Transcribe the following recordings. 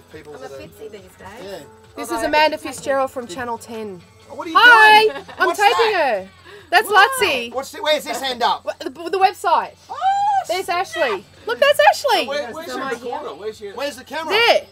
with people I'm a that are. fitzy these days. Yeah. This Although is Amanda Fitzgerald from Channel 10. What are you Hi! doing? I'm What's taping that? her. That's Luttsy. What's the, where's this hand up? The, the website. Oh, There's Ashley. Look, that's Ashley. Where, where's Am your I here? recorder? Where's your? Where's the camera? There.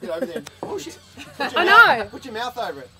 Get over there. Push it. Put your I mouth- know. Put your mouth over it.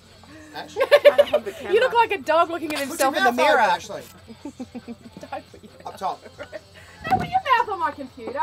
Ash. You look like a dog looking at himself in the mouth over, mirror. Ashley. Don't put your Up top. Don't put your mouth on my computer.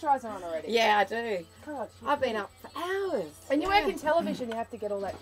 Moisturiser on already. Yeah, I do. God. I've been up for hours. And you Yeah. work in television, you have to get all that.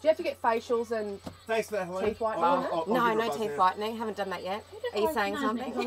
Do you have to get facials and Thanks for that, Helene. Teeth whitening? I'll- I'll- I'll No, give her a no teeth now. whitening. Haven't done that yet. Are you saying something? no,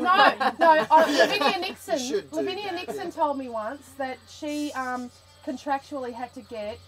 no. Oh, Lavinia Nixon. You should do Lavinia that, Nixon yeah. told me once that she um, contractually had to get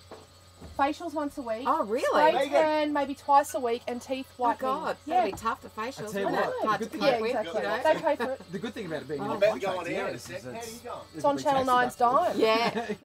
facials once a week. Oh, really? Spray tan maybe twice a week and teeth Oh whitening. God, yeah. that'd be tough the facials. I tell you wouldn't it? what, Hard the to good cope Yeah, with, exactly. you know? They pay for it. The good thing about it being Oh. in I'm the about to go contract on air in a is sec. it's- How you go? it'll It's on Channel taxed 9's after. Dime. Yeah.